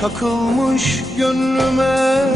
Çakılmış gönlüme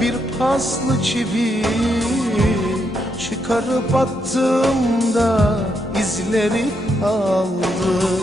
bir paslı çivi Çıkarıp attığımda izleri kaldı.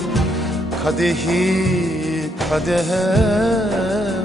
Kadehi kadehe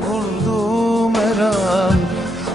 vurdum her an.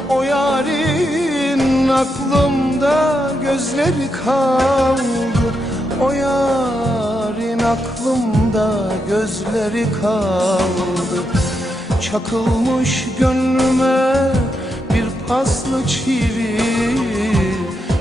O yarin aklımda gözleri kaldı. O yarin aklımda gözleri kaldı Çakılmış gönlüme bir paslı çivi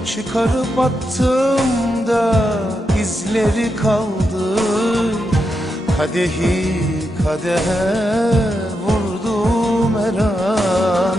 Çıkarıp attığımda izleri kaldı. Kadehi kadehe vurdum her an.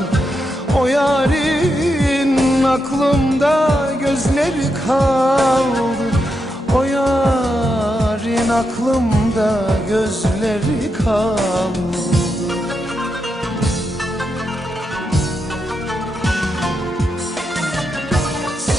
O yarin aklımda gözleri kaldı. O yarin aklımda gözleri kaldı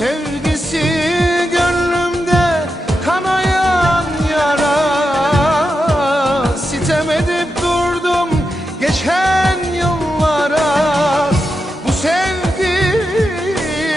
Sevgisi gönlümde kanayan yara. Sitem edip durdum geçen yıllara. Bu sevgi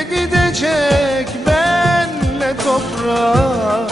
gidecek benle toprağa.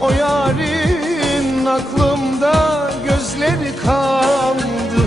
O yarin aklımda gözleri kaldı.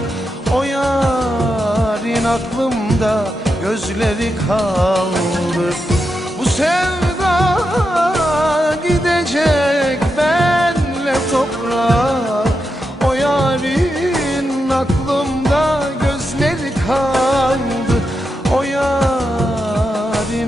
O yarin aklımda gözleri kaldı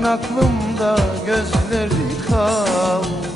aklımda gözleri kaldı